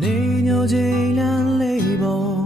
နေညိုချိန်လမ်းလေးပေါ်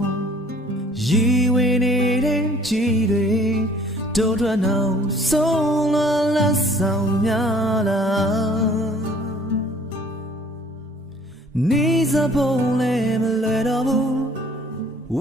ရီဝေနေတဲ့ကြည်တွေတို့ထွက်နောက်ဆုံးလာလက်ဆောင်များလားနေစဖို့လည်းမလွယ်တော့ဘူး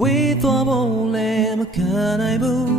ဝေးသွားဖို့လည်းမခံနိုင်ဘူး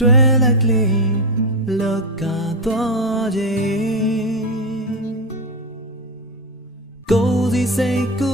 တွဲလက်ကလေးလောကသွားခြင်းကိုယ်စီစိတ်ကူးလေးတွေ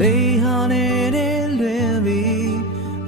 လေးဟာနေတဲ့လွင်ပြီး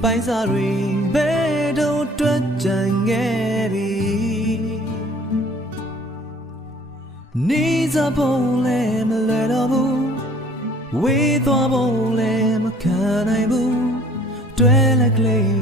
ပိုင်စားတွေဘယ်တော့တွက်ကြံခဲ့ပြီနေစားဖို့လည်းမလွယ်တော့ဘူးဝေးသွားဖို့လည်းမခံနိုင်ဘူးတွဲလက်ကလေး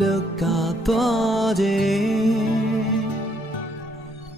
လောကသွားခြင်း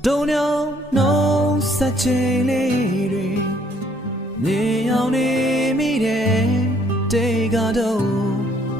တုံညောင်းနှုံးဆက်ချင်လေးတွေ မြေအောင်နေမိတယ်တေကတော့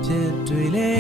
ဖြစ်တွေလေ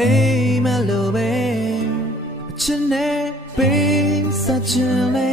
အိမ်မလို့ပဲအချစ်နဲ့ပေးဆက်ချင်လေ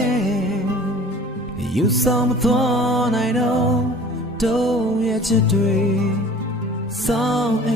ယူဆောင်မသွားနိုင်တော့တုံးရဲ့ချစ်တွေဆောင်းအိ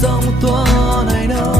ဆောင်မသွားနိုင်တော့တုံးရဲ့ချစ်တွေ